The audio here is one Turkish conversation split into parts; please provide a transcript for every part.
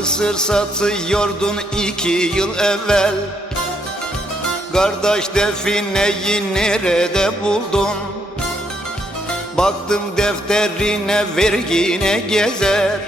Mısır satıyordun iki yıl evvel Kardeş defineyi nerede buldun? Baktım defterine vergine gezer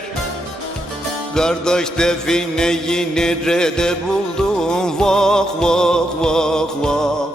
Kardeş defineyi nerede buldun? Vah vah vah vah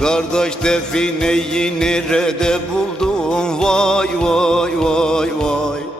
Kardeş defineyi nerede buldun? Vay vay vay vay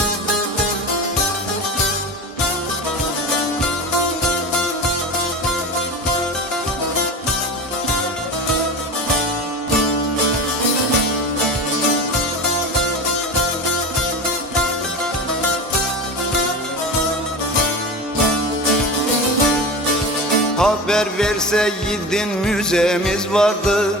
Haber verseydin müzemiz vardı.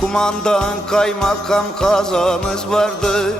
Kumandan kaymakam kazamız vardı.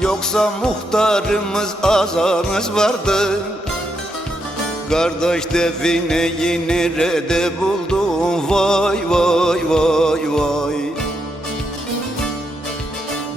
Yoksa muhtarımız azamız vardı. Kardeş defineyi nerede buldun vay vay vay vay.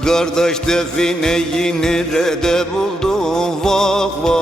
Kardeş defineyi nerede buldun vah vah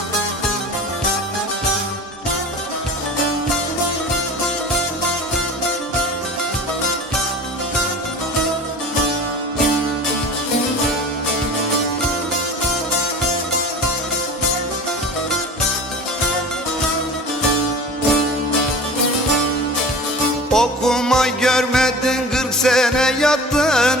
Okuma görmedin kırk sene yattın.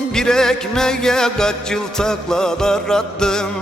Bir ekmeğe kaç yıl taklalar attın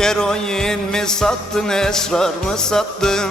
Eroin mi sattın esrar mı sattın?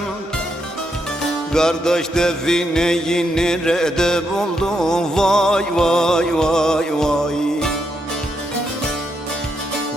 Kardeş defineyi nerede buldun. Vay vay vay vay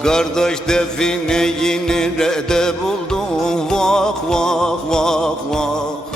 Kardeş defineyi nerede buldun vah vah vah vah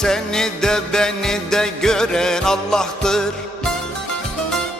Seni de beni de gören Allah'tır.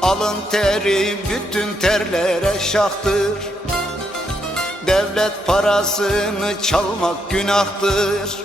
Alın teri bütün terlere şahtır. Devlet parasını çalmak günahtır.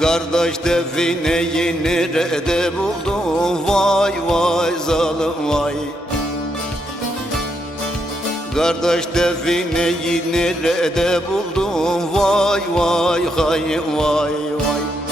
Kardeş defineyi nerede buldun Vay vay zalim vay. Kardeş defineyi nerede buldun Vay vay hay vay vay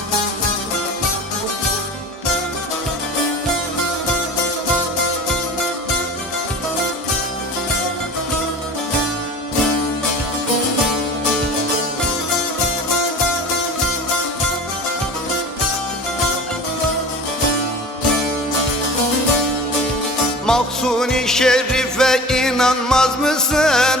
Maksuni şerife inanmaz mısın?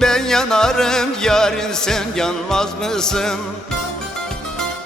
Ben yanarım yarın sen yanmaz mısın?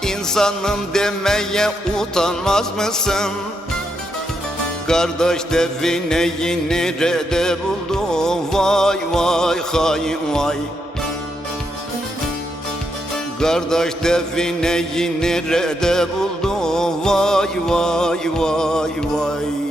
İnsanım demeye utanmaz mısın? Kardeş defineyi nerede buldun? Vay vay hain vay Kardeş defineyi nerede buldun? Vay vay vay vay